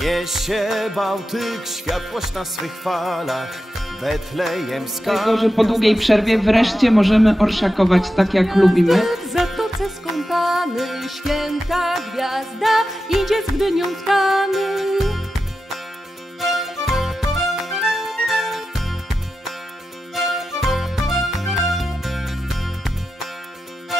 Niesie Bałtyk światłość na swych falach, Betlejemska. Tego, że po długiej przerwie wreszcie możemy orszakować tak jak lubimy. W zatoce skąpany, święta gwiazda idzie z Gdynią w tany.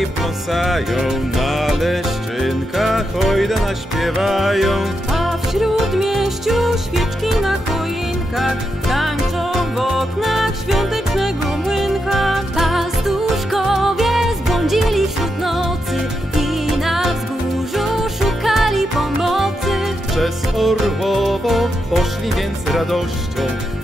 Osiołki pląsają, na leszczynkach hojda naśpiewają. A w śródmieściu świeczki na choinkach tańczą w oknach świątecznego młynka. Pastuszkowie zbłądzili wśród nocy i na wzgórzu szukali pomocy. Przez Orłowo poszli więc radością,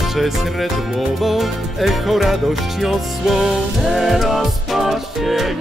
przez Redłowo echo radość niosło.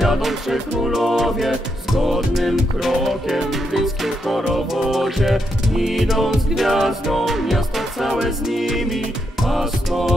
Jadą trzej królowie Zgodnym krokiem w gdyńskim chorowodzie Idą z gwiazdą, miasto całe z nimi Pastorałkę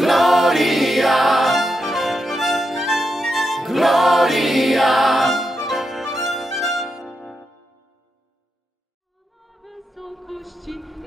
Gloria, Gloria,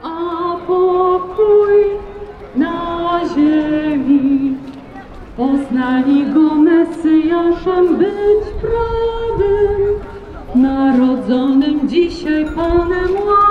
a pokój na ziemi. Poznali go Mesjaszem być prawym, narodzonym dzisiaj Panem.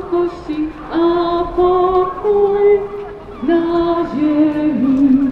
słodkości, a pokój na ziemi.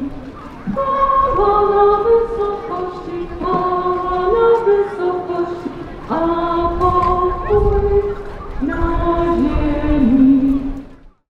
Chwała na wysokości, chwała na wysokości, a pokój na ziemi.